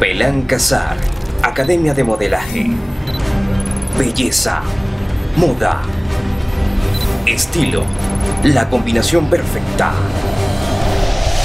Belán Casar, Academia de Modelaje. Belleza, moda, estilo, la combinación perfecta.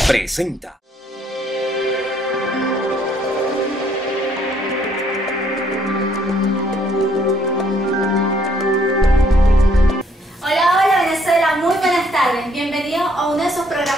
Presenta.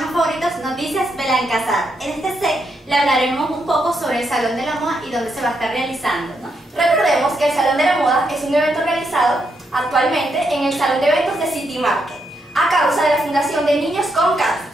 Programas favoritos, Noticias Belán Casar. En este set le hablaremos un poco sobre el Salón de la Moda y dónde se va a estar realizando. Recordemos que el Salón de la Moda es un evento realizado actualmente en el Salón de Eventos de City Market, a causa de la Fundación de Niños con Cáncer.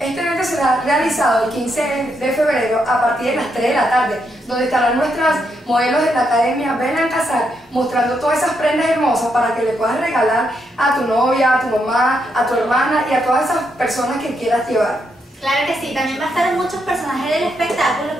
Este evento será realizado el 15 de febrero a partir de las 3 de la tarde, donde estarán nuestras modelos de la Academia Belán Casar mostrando todas esas prendas hermosas para que le puedas regalar a tu novia, a tu mamá, a tu hermana y a todas esas personas que quieras llevar. Claro que sí, también va a estar muchos personajes del espectáculo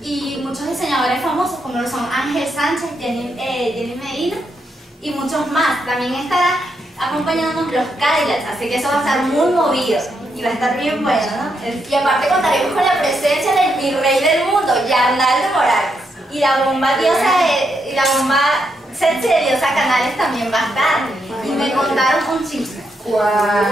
y muchos diseñadores famosos como lo son Ángel Sánchez, Jenny, eh, Jenny Medina y muchos más. También estará acompañándonos los Cadillacs, así que eso va a estar muy movido y va a estar bien bueno, ¿no? Y aparte contaremos con la presencia del virrey del mundo, Yarnaldo Morales. Y la bomba diosa de- y la bomba sexy de diosa Canales también va a estar. Y me contaron un chisme. ¡Guau!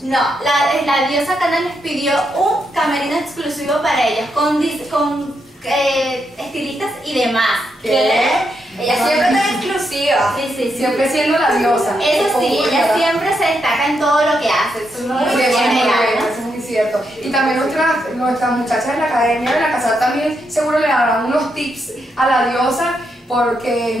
No, la, la diosa Canales pidió un camerino exclusivo para ellos, con, con eh, estilistas y demás. ¿Qué? Ella siempre está exclusiva. Sí, sí, sí. Siempre siendo la diosa. Eso sí, ella siempre se destaca en todo lo que hace. Muy ¿no? eso es muy cierto. Y también nuestras, nuestras muchachas de la Academia de la Casa también seguro le darán unos tips a la diosa porque es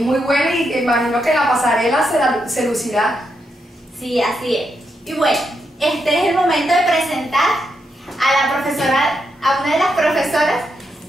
muy buena y imagino que la pasarela se, la- se lucirá. Sí, así es. Y bueno, este es el momento de presentar a la profesora, a una de las profesoras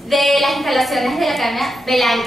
de las instalaciones de la Academia Belán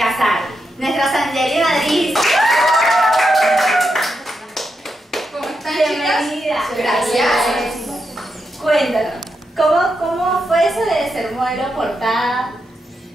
Nuestra Sangeli Madrid. ¿Cómo están, Bienvenida. Gracias. Cuéntanos, ¿cómo, ¿cómo fue eso de ser modelo portada?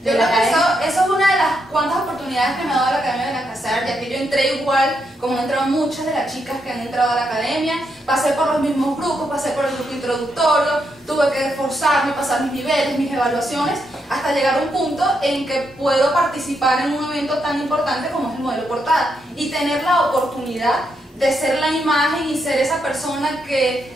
Yo creo que eso, eso es una de las cuantas oportunidades que me ha dado la Academia de la Casar, ya que yo entré igual, como han entrado muchas de las chicas que han entrado a la Academia, pasé por los mismos grupos, pasé por el grupo introductorio, tuve que esforzarme, pasar mis niveles, mis evaluaciones, hasta llegar a un punto en que puedo participar en un evento tan importante como es el modelo portada y tener la oportunidad de ser la imagen y ser esa persona que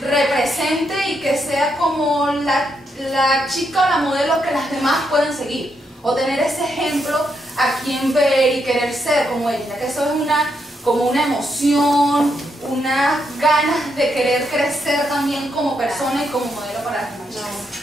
represente y que sea como la, la chica o la modelo que las demás pueden seguir o tener ese ejemplo a quien ver y querer ser como ella, que eso es una como una emoción, unas ganas de querer crecer también como persona y como modelo para las demás chicas.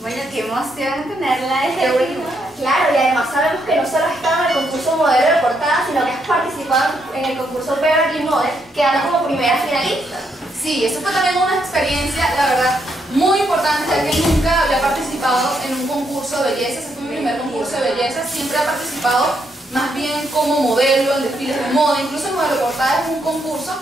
Bueno, qué emoción tenerla aquí, bueno. ¿no? Claro, y además sabemos que no solo has estado en el concurso modelo de portada, sino que has participado en el concurso Beverly Model, quedando como primera finalista. Sí, eso fue también una experiencia, la verdad, muy importante, ya que nunca había participado en un concurso de belleza, ese fue mi primer concurso de belleza, siempre he participado más bien como modelo en desfiles de moda, incluso el modelo portada es un concurso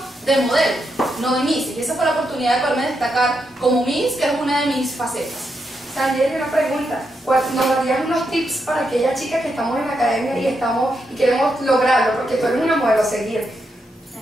de modelo, no de Miss, y esa fue la oportunidad de poderme destacar como Miss, que es una de mis facetas. Sangeli, una pregunta. ¿Cuál- ¿Nos darías unos tips para aquellas chicas que estamos en la academia y estamos y queremos lograrlo? Porque tú eres una modelo a seguir.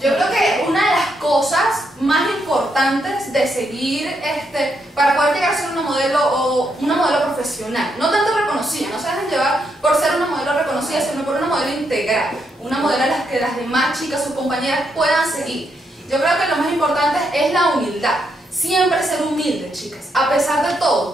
Yo creo que una de las cosas más importantes de seguir este, para poder llegar a ser una modelo o una modelo profesional, no tanto reconocida, no se dejen llevar por ser una modelo reconocida, sino por una modelo integral, una modelo a la que las demás chicas, sus compañeras puedan seguir. Yo creo que lo más importante es la humildad, siempre ser humildes, chicas, a pesar de todo.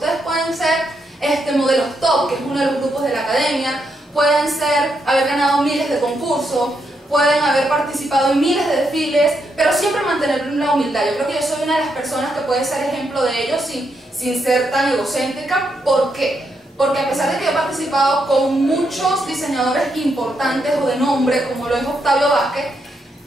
Ser este, modelos top, que es uno de los grupos de la academia, pueden ser, haber ganado miles de concursos, pueden haber participado en miles de desfiles, pero siempre mantener la humildad. Yo creo que yo soy una de las personas que puede ser ejemplo de ello sin, sin ser tan egocéntrica. ¿Por qué? Porque a pesar de que he participado con muchos diseñadores importantes o de nombre, como lo es Octavio Vázquez,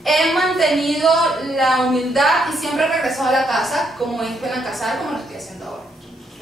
he mantenido la humildad y siempre he regresado a la casa como es Belán Casar, como lo estoy haciendo ahora.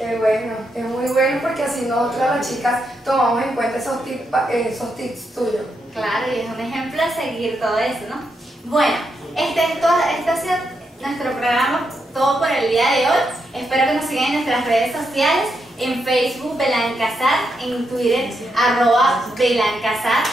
Qué bueno, es muy bueno porque así nosotras las chicas tomamos en cuenta esos tips, eh, esos tips tuyos. Claro, y es un ejemplo a seguir todo eso, ¿no? Bueno, este, es todo- este ha sido nuestro programa, todo por el día de hoy. Espero que nos sigan en nuestras redes sociales, en Facebook Belancasar, en Twitter arroba Belancasar,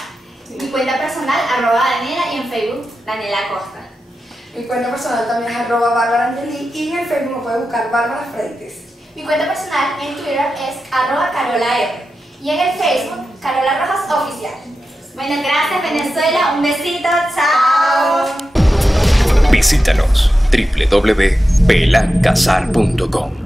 mi cuenta personal arroba Daniela y en Facebook Daniela Costa. Mi cuenta personal también es arroba Bárbara Angeli y en el Facebook me puede buscar Bárbara Freites. Mi cuenta personal en Twitter es arroba carolaer y en el Facebook Carola Rojas Oficial. Bueno, gracias Venezuela, un besito, chao. Visítanos www.pelancasar.com